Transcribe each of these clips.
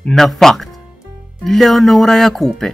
Në fakt, Leonora Jakupi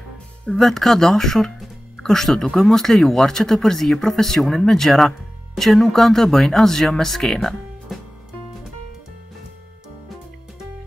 vetë ka dashur, kështu duke mos lejuar që të përziejë profesionin me gjëra që nuk kanë të bëjnë asgjë me skenën.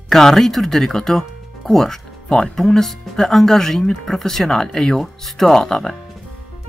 Ka arritur deri këtu ku është falë punës dhe angazhimit profesional e jo situatave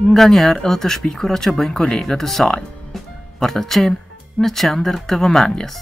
nganjëherë edhe të shpikura që bëjnë kolegët e saj, për të qenë në qendër të vëmendjes.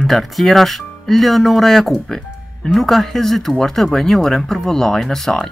Ndër tjerash, Leonora Jakupi nuk ka hezituar të bëjë një urim për vëllain e saj.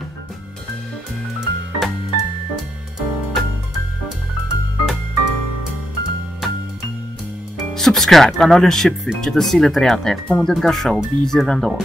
Subscribe kanalin Shqipfyt që të sjellë të rejat e fundit nga showbizi vendor.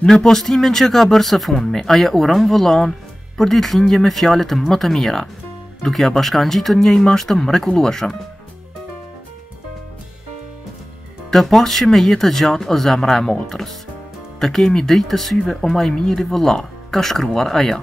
Në postimin që ka bërë së fundmi, ajo uron vëllain për ditëlindje me fjalët më të mira, duke ia bashkangjitur një imazh të mrekullueshëm. Të paçim me jetë të gjatë o zemra e motrës. Të kemi dritë të syve o ma i miri vëlla, ka shkruar ajo.